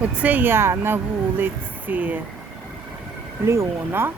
Оце я на вулиці Ліона.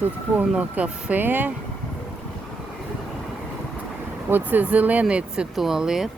Тут повно кафе. Оце зелений це туалет.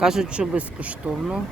Кажуть, що безкоштовно.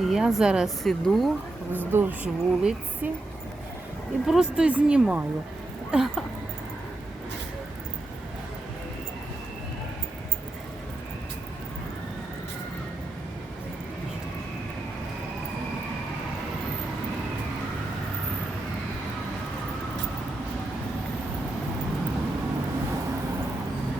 І я зараз іду вздовж вулиці і просто знімаю.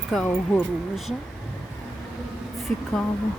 Така огорожа. Цікаво.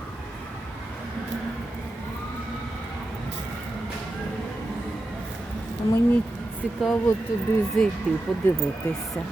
Мені цікаво туди зайти, подивитися.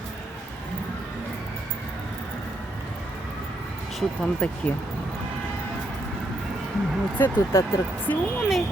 Що там таке? Ну, Це тут атракціони.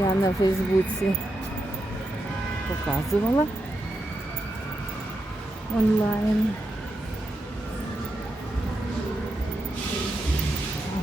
Я на Фейсбуці показувала онлайн.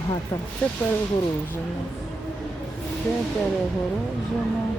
Ага, там все перегорожено. Все перегорожено.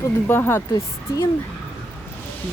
Тут багато стін,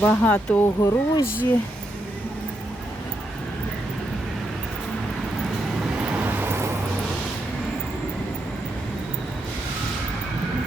багато огорожі.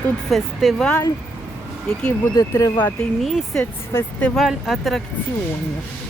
Тут фестиваль, який буде тривати місяць, фестиваль атракціонів.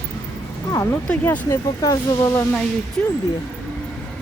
А, ну то я ж не показувала на Ютубі,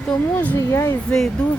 то може я і зайду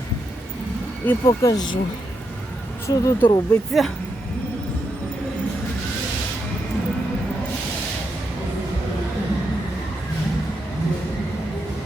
і покажу, що тут робиться.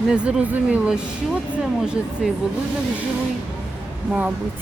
Не зрозуміло, що це, може цей будинок живий, мабуть,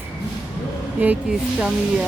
якийсь там є.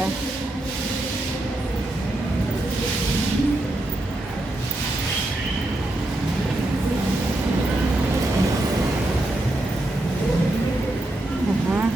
Ага.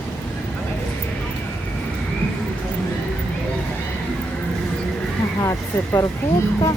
Ага, це парковка.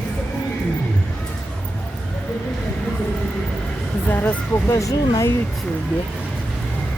Зараз покажу на Ютубі.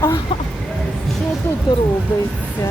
Ага, що тут робиться?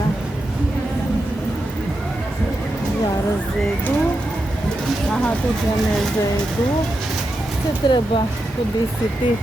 Зараз зайду. Ага, тут я не зайду. Це треба кудись іти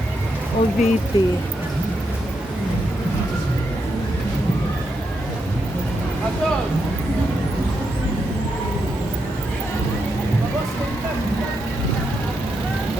обійти.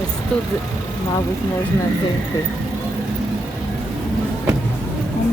Ось тут, мабуть, можна зайти.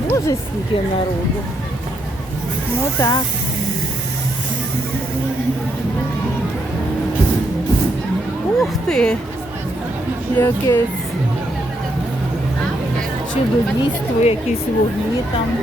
Боже, скільки народу. Ну так. Ух ти! Якесь чудодійство, якісь вогні там.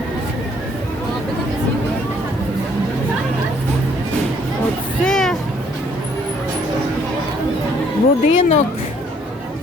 Будинок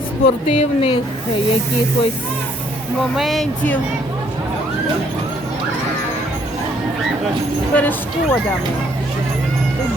спортивних якихось моментів з перешкодами.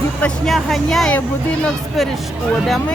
Діточня ганяє будинок з перешкодами.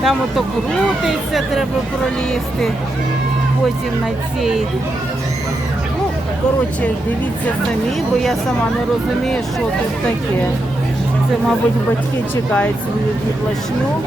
Там ото крутиться, треба пролізти. Потім на цій. Ну, коротше, дивіться самі, бо я сама не розумію, що тут таке. Це, мабуть, батьки чекають свою дітлашню.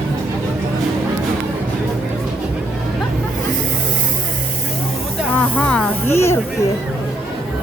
Ага, гірки.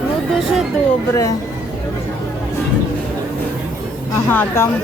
Ну дуже добре. Ага, там.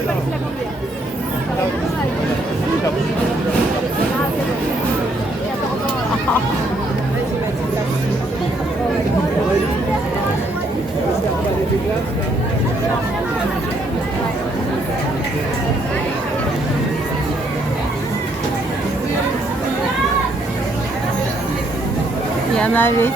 Я навіть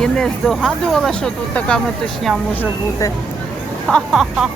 і не здогадувала, що тут така метушня може бути. Ха-ха-ха.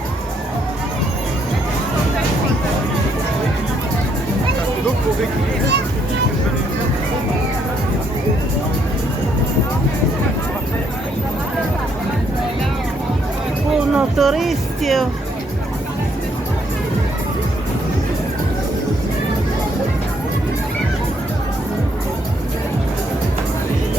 Повно туристів.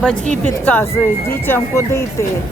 Батьки підказують дітям, куди йти.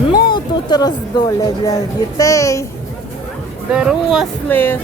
Ну, тут роздоля для дітей, дорослих.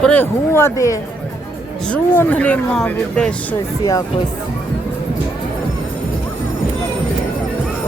Пригоди, джунглі, мабуть, десь щось якось.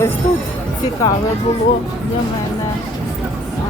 Ось тут цікаве було для мене.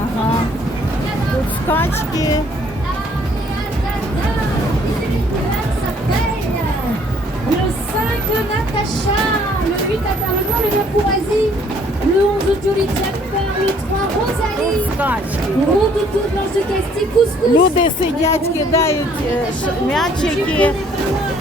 Ага. Тут скачки. Le 5 Natacha, le 8 Apparemment, le 9 Bourrazie, le 11 Julie Jumper, le 3 Rosalie, скачки. Gros Toutou, Blanche de Couscous. Люди сидять, кидають е, м'ячики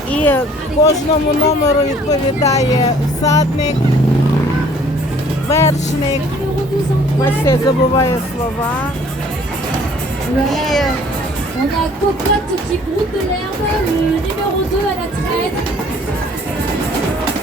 і кожному номеру відповідає всадник, вершник. Numéro 12 Antoine. Бачите, забуваю слова. І On a Cocotte qui broute de l'herbe, le numéro 2 à la traîne.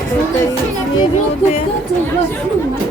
тут On a fait la різні plus grande люди. cocotte, on voit flou. hein.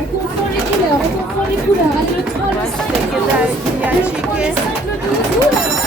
On confond les couleurs, on confond les couleurs. Allez, le 3, le 5, Бачите, le 11, кидають le 3, le м'ячики. 5, le 12. Ouh là là.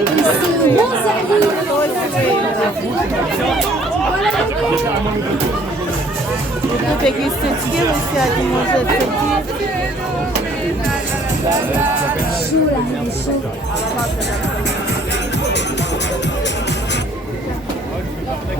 Et c'est Rosalie. Voilà la gagnante. І тут якісь цицьки висять, може chaud.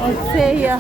Оце я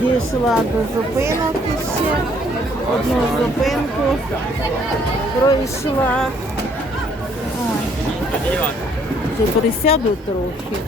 дійшла до зупинок ще. Одну зупинку пройшла. Ой. Присяду трохи.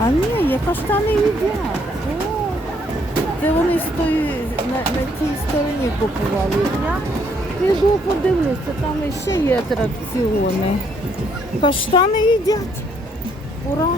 А ні, я каштани їдять. Це вони з тої, на, на тій стороні купували. Я піду подивлюся, там ще є атракціони. Каштани їдять. Ура!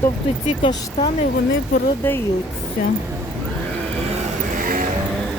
Тобто ці каштани вони продаються.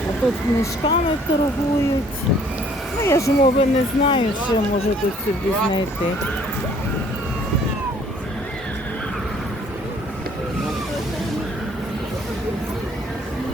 А тут книжками торгують. Ну, я ж мови не знаю, що можу тут собі знайти.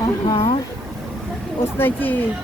Ага. Ось на тій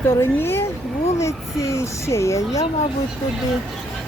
стороні вулиці ще є. Я, мабуть, туди.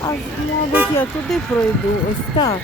А мабуть, я туди пройду. Ось так.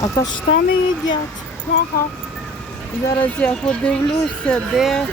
А каштани їдять. Ага. Зараз я подивлюся, де.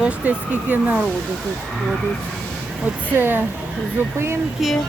Бачите, скільки народу тут ходить. Оце зупинки.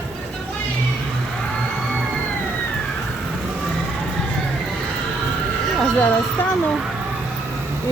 А зараз стану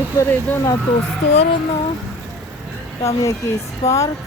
і перейду на ту сторону. Там якийсь парк,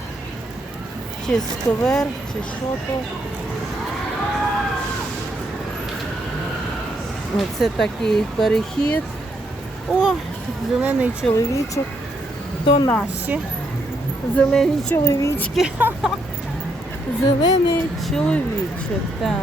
чи сковер, чи що то. Оце такий перехід. О, зелений чоловічок. То наші зелені чоловічки. Зелений чоловічок, так.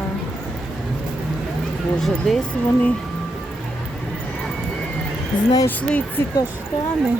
Боже, десь вони знайшли ці каштани.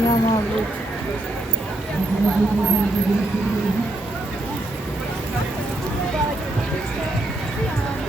Я, мабуть.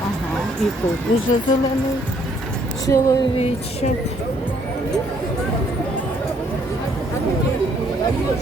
Ага, і тут уже зелений чоловічок.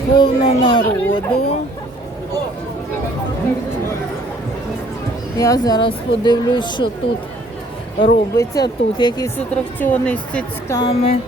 Повно народу. Я зараз подивлюсь, що тут робиться. Тут якісь атракціони з цицьками.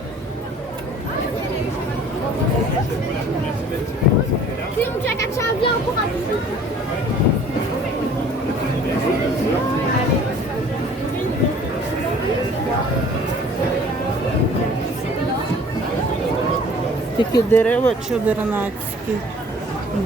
Такі дерева чудернацькі,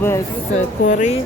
без кори.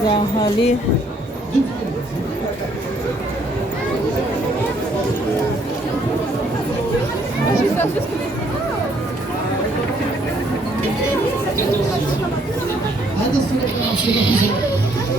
Взагалі.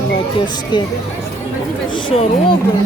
Батюшки, що робить?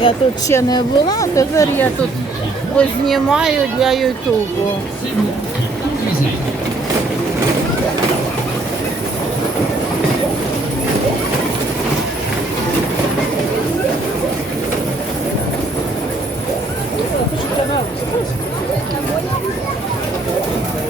Я тут ще не була, тепер я тут познімаю для Ютубу.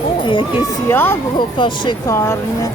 О, якісь яблука шикарні,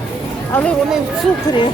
але вони в цукрі.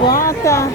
Вата.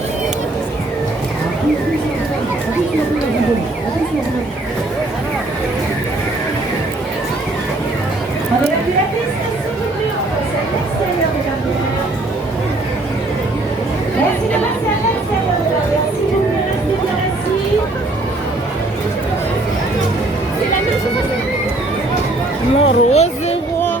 Морозиво.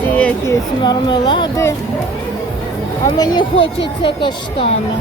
Ці якісь мармелади. А мені хочеться каштани.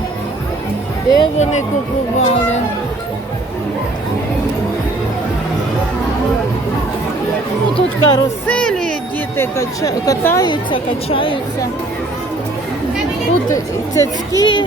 Де вони купували? Ну, тут каруселі, діти катаються, качаються. Тут цяцьки.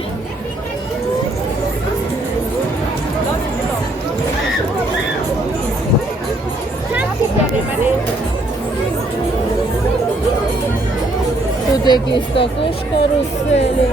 Тут якісь також каруселі,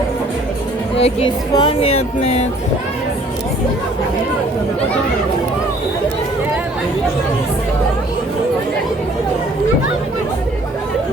якийсь пам'ятник.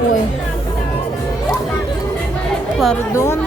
Ой. Пардон.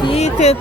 Тікет.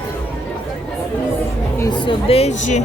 Якісь одежі.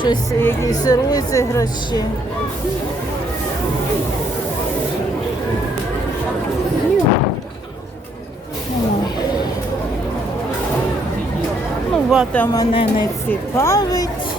Щось, якісь розіграші. Ну, вата мене не цікавить.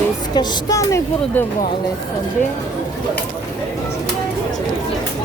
Десь каштани продавалися, де?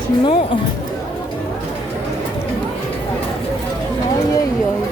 Ну. Ой-ой-ой.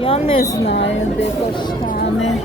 Я не знаю, де каштани.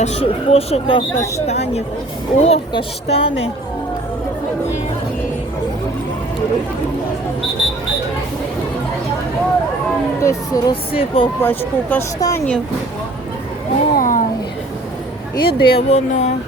Я в пошуках каштанів. О, каштани. Хтось розсипав пачку каштанів. Ой. І де воно?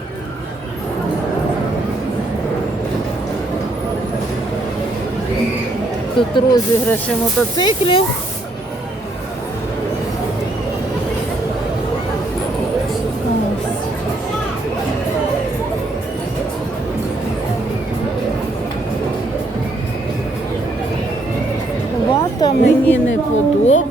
Тут розіграші мотоциклів.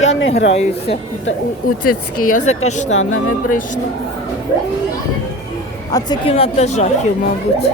Я не граюся у, цицьки, я за каштанами прийшла. А це кімната жахів, мабуть.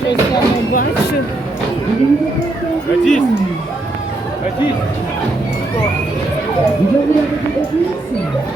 Щось я не бачу. Садись! Садись!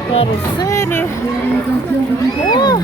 Каруселі. О!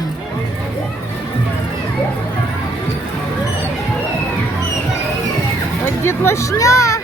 дітлашня.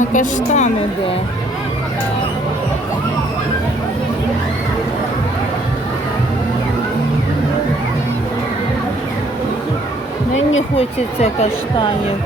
А каштан іде. Мені хочеться каштанів.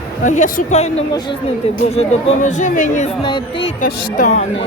А я шукаю, не можу знайти. Боже, допоможи мені знайти каштани.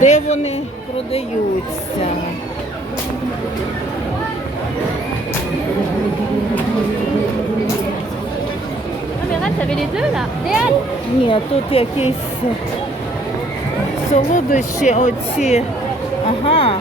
Де вони продаються? Ні, тут якісь солодощі, оці. Ага.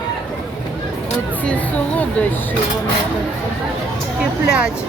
Оці солодощі вони тут киплять.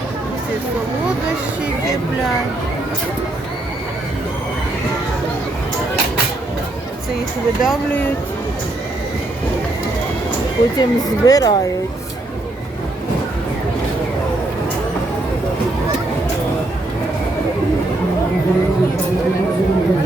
Ці солодощі киплять. Це їх видавлюють, потім збирають.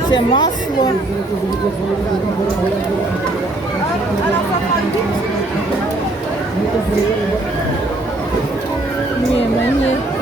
Це масло. Ні, мені.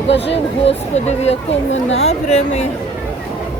Покажи, Господи, в якому напрямі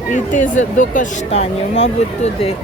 йти до каштанів, мабуть, туди.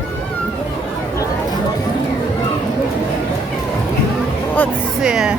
Оце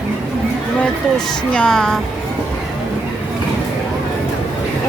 метушня.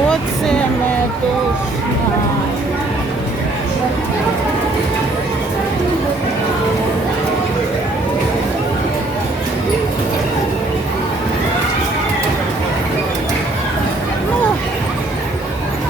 Оце метушня.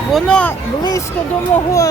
Воно близько до мого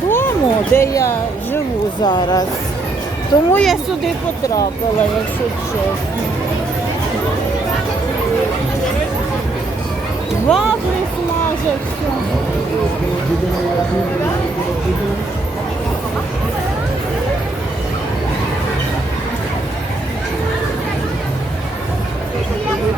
дому, де я живу зараз. Тому я сюди потрапила, якщо чесно. Вафлі смажаться.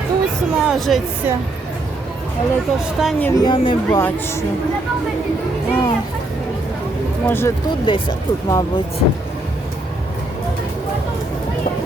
Тут смажаться. Але каштанів я не бачу. А, може тут десь, а тут, мабуть.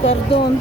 Кордон.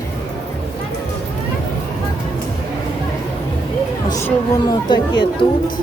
Що воно таке тут?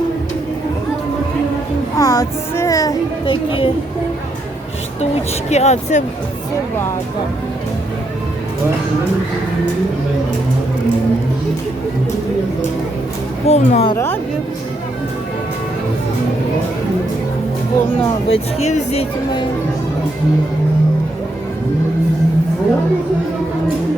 А, це такі штучки, а це, це вата. Повно арабів, повно батьків з дітьми.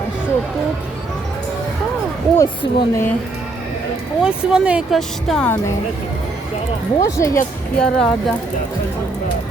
А що тут? Ось вони. Ось вони каштани. Боже, як я рада.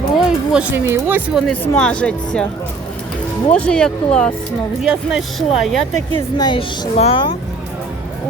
Ой, Боже мій, ось вони смажаться. Боже, як класно. Я знайшла, я таки знайшла.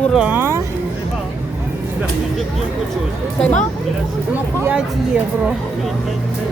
Ура! 5 євро.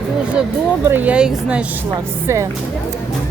Дуже добре, я їх знайшла. Все.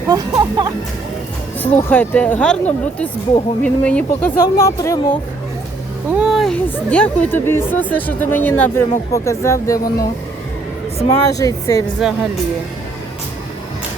Слухайте, гарно бути з Богом. Він мені показав напрямок. Ой, дякую тобі, Ісусе, що ти мені напрямок показав, де воно смажиться і взагалі.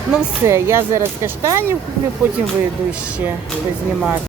Ну все, я зараз каштанів куплю, потім вийду ще познімати.